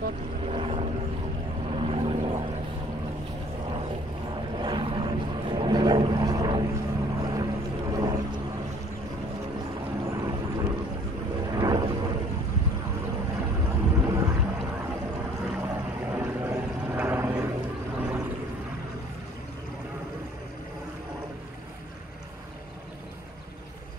と